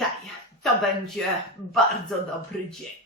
jutro będzie bardzo dobry dzień.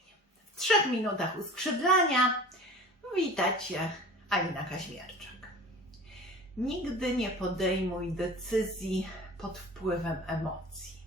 W trzech minutach uskrzydlania wita Cię Alina Kaźmierczak. Nigdy nie podejmuj decyzji pod wpływem emocji.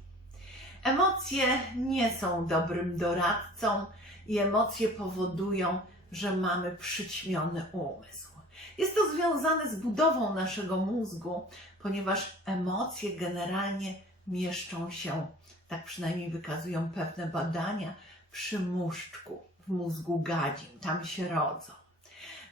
Emocje nie są dobrym doradcą i emocje powodują, że mamy przyćmiony umysł. Jest to związane z budową naszego mózgu, ponieważ emocje generalnie mieszczą się, tak przynajmniej wykazują pewne badania, przy muszczku w mózgu gadzim, tam się rodzą.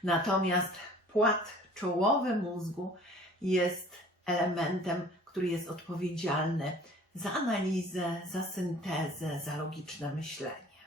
Natomiast płat czołowy mózgu jest elementem, który jest odpowiedzialny za analizę, za syntezę, za logiczne myślenie.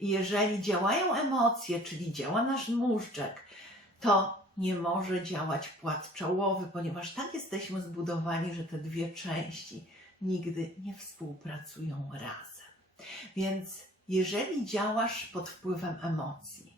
I jeżeli działają emocje, czyli działa nasz móżdżek, to nie może działać płat czołowy, ponieważ tak jesteśmy zbudowani, że te dwie części nigdy nie współpracują razem. Więc jeżeli działasz pod wpływem emocji,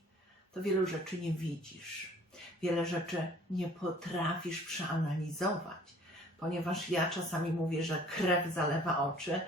to wielu rzeczy nie widzisz, wiele rzeczy nie potrafisz przeanalizować, ponieważ ja czasami mówię, że krew zalewa oczy,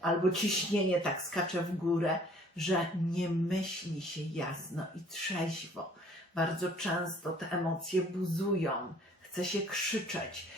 albo ciśnienie tak skacze w górę, że nie myśli się jasno i trzeźwo. Bardzo często te emocje buzują, chce się krzyczeć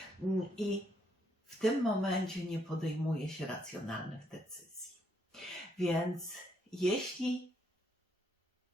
i w tym momencie nie podejmuje się racjonalnych decyzji. Więc jeśli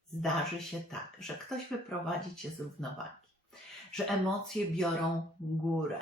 zdarzy się tak, że ktoś wyprowadzi cię z równowagi, że emocje biorą górę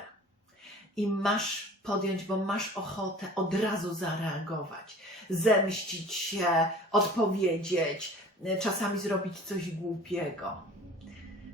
i masz podjąć, bo masz ochotę od razu zareagować, zemścić się, odpowiedzieć, czasami zrobić coś głupiego.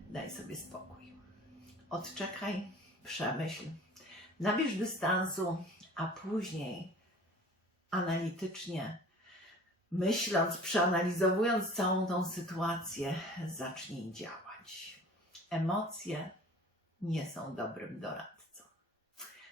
Daj sobie spokój. Odczekaj, przemyśl, nabierz dystansu, a później analitycznie myśląc, przeanalizowując całą tą sytuację, zacznij działać. Emocje nie są dobrym doradcą.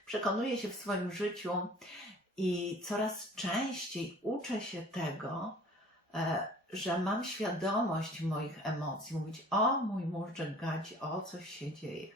Przekonuję się w swoim życiu i coraz częściej uczę się tego, e, że mam świadomość moich emocji. Mówić, o mój móżdżek gadzi, o coś się dzieje.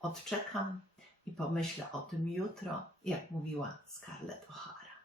Odczekam i pomyślę o tym jutro, jak mówiła Scarlett O'Hara.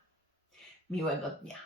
Miłego dnia.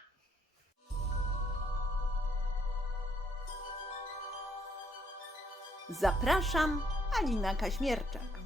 Zapraszam, Alina Kaźmierczak.